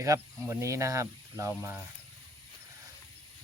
ดีครับวันนี้นะครับเรามา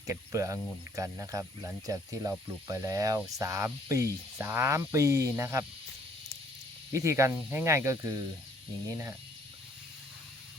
เก็บเปลือกองุ่นกันนะครับ หลังจากที่เราปลูกไปแล้วสามปีสามปีนะครับ วิธีการง่ายๆก็คืออย่างนี้นะฮะ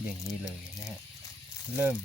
อย่างนี้เลยนะฮะเริ่ม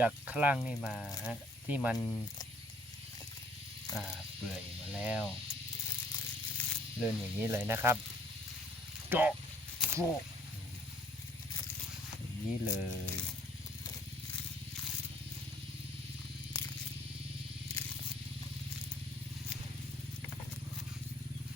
จากคลั่งนี่มาฮะที่มันเปื่อยมาแล้ว เริ่มอย่างนี้เลยนะครับเจาะโจาะ นี้เลย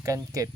การเก็บ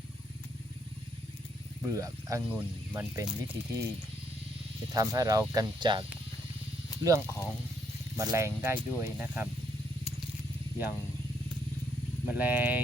เปลือกองุ่นมันเป็นวิธีที่จะทำให้เรากันจากเรื่องของแมลงได้ด้วยนะครับ อย่างแมลง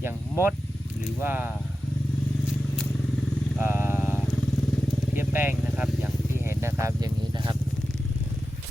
อย่างมดหรือว่าอ่า เพี้ย แป้งนะครับ อย่างที่เห็นนะครับอย่างนี้นะครับ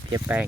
เพี้ยแป้ง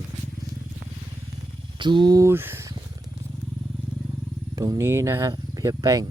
จูสตรงนี้นะฮะเพี้ยแป้ง